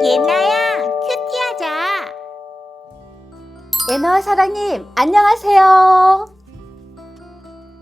예나야, 큐티하자. 예나와 사랑님, 안녕하세요.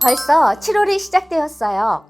벌써 7월이 시작되었어요.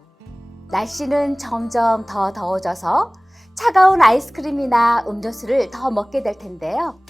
날씨는 점점 더 더워져서 차가운 아이스크림이나 음료수를 더 먹게 될 텐데요.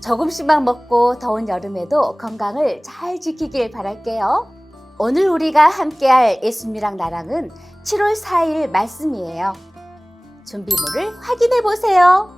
조금씩만 먹고 더운 여름에도 건강을 잘 지키길 바랄게요. 오늘 우리가 함께할 예수님이랑 나랑은 7월 4일 말씀이에요. 준비물을 확인해 보세요.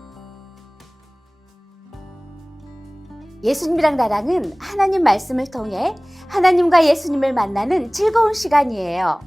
예수님이랑 나랑은 하나님 말씀을 통해 하나님과 예수님을 만나는 즐거운 시간이에요.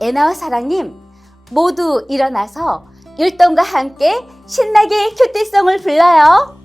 애나와 사랑님, 모두 일어나서 율동과 함께 신나게 큐티송을 불러요.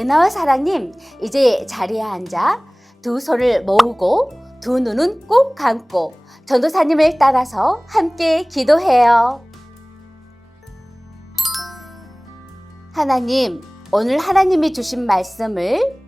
애나와 사랑님, 이제 자리에 앉아 두 손을 모으고 두 눈은 꼭 감고 전도사님을 따라서 함께 기도해요. 하나님, 오늘 하나님이 주신 말씀을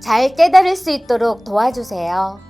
잘 깨달을 수 있도록 도와주세요.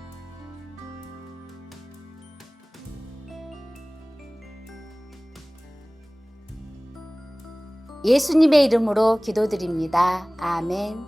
예수님의 이름으로 기도드립니다. 아멘.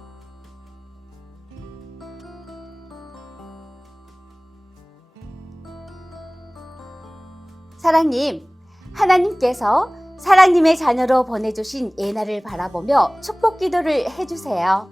사랑님, 하나님께서 사랑님의 자녀로 보내주신 예나를 바라보며 축복 기도를 해주세요.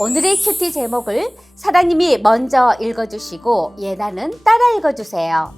오늘의 큐티 제목을 사랑님이 먼저 읽어주시고 예나는 따라 읽어주세요.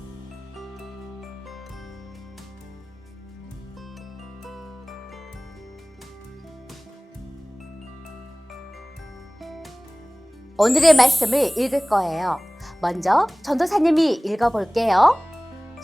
오늘의 말씀을 읽을 거예요. 먼저 전도사님이 읽어볼게요.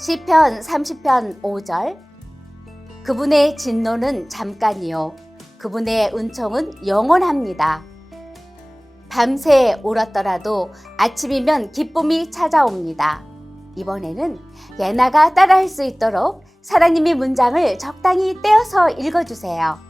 시편 30편 5절 그분의 진노는 잠깐이요 그분의 은총은 영원합니다. 밤새 울었더라도 아침이면 기쁨이 찾아옵니다. 이번에는 예나가 따라할 수 있도록 사랑님의 문장을 적당히 떼어서 읽어주세요.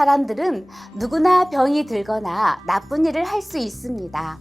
사람들은 누구나 병이 들거나 나쁜 일을 할 수 있습니다.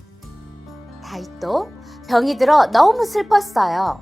다윗도 병이 들어 너무 슬펐어요.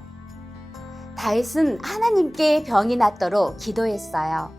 다윗은 하나님께 병이 낫도록 기도했어요.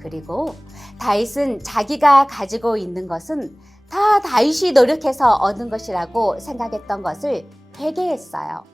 그리고 다윗은 자기가 가지고 있는 것은 다 다윗이 노력해서 얻은 것이라고 생각했던 것을 회개했어요.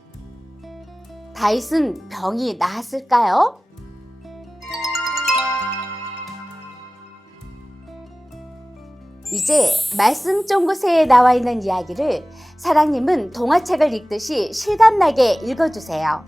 다윗은 병이 나았을까요? 이제 말씀 쫑구새에 나와 있는 이야기를 사랑님은 동화책을 읽듯이 실감나게 읽어주세요.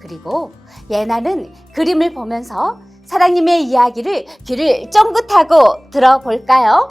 그리고 예나는 그림을 보면서 사랑님의 이야기를 귀를 쫑긋하고 들어볼까요?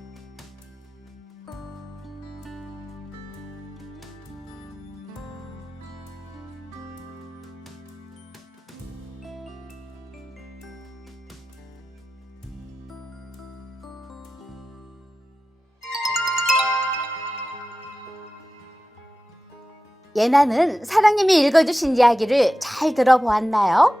예나는 사랑님이 읽어주신 이야기를 잘 들어보았나요?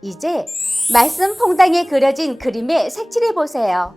이제 말씀 퐁당에 그려진 그림에 색칠해 보세요.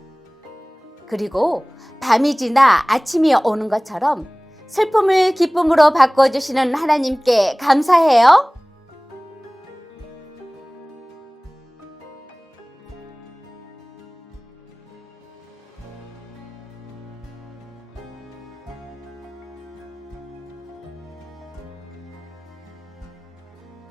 그리고 밤이 지나 아침이 오는 것처럼 슬픔을 기쁨으로 바꿔주시는 하나님께 감사해요.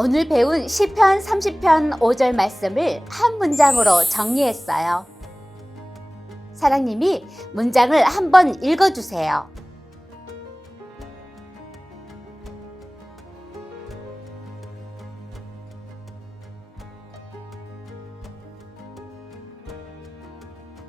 오늘 배운 시편 30편 5절 말씀을 한 문장으로 정리했어요. 사랑님이 문장을 한번 읽어주세요.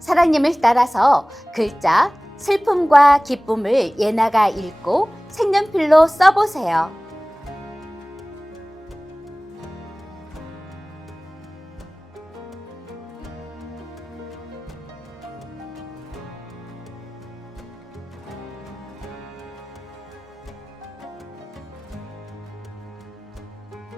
사랑님을 따라서 글자 슬픔과 기쁨을 예나가 읽고 색연필로 써보세요.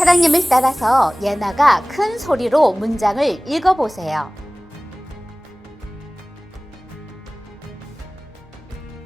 사랑님을 따라서 예나가 큰 소리로 문장을 읽어보세요.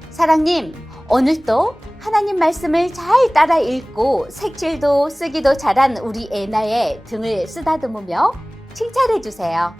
사랑님, 오늘도 하나님 말씀을 잘 따라 읽고 색칠도 쓰기도 잘한 우리 애나의 등을 쓰다듬으며 칭찬해 주세요.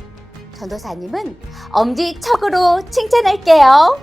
전도사님은 엄지척으로 칭찬할게요.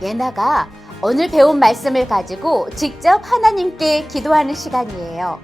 예나가 오늘 배운 말씀을 가지고 직접 하나님께 기도하는 시간이에요.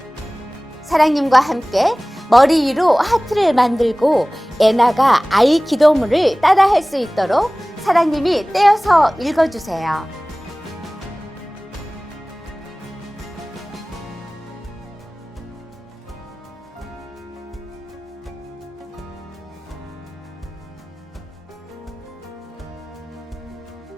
사랑님과 함께 머리 위로 하트를 만들고 예나가 아이 기도문을 따라 할 수 있도록 사랑님이 떼어서 읽어주세요.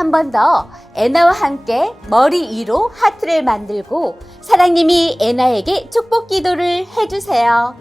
한 번더 애나와 함께 머리 위로 하트를 만들고 사랑님이 애나에게 축복 기도를 해주세요.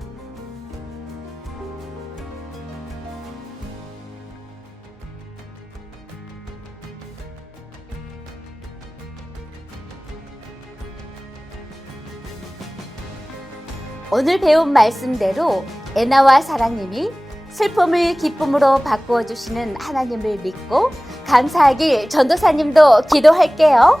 오늘 배운 말씀대로 애나와 사랑님이 슬픔을 기쁨으로 바꾸어 주시는 하나님을 믿고 감사하길 전도사님도 기도할게요.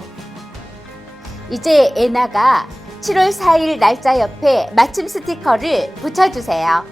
이제 애나가 7월 4일 날짜 옆에 맞춤 스티커를 붙여주세요.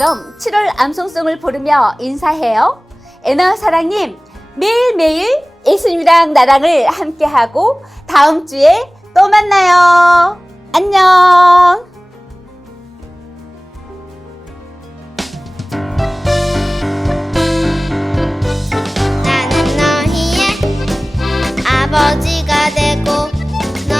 그럼 7월 암송송을 부르며 인사해요. 애나 사랑님 매일매일 예수님이랑 나랑을 함께하고 다음 주에 또 만나요. 안녕.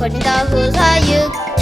고린도 후서 6장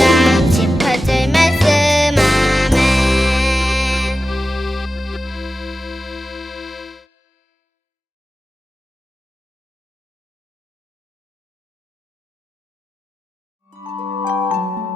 18절 말씀 아멘.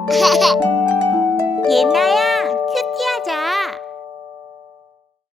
예나야,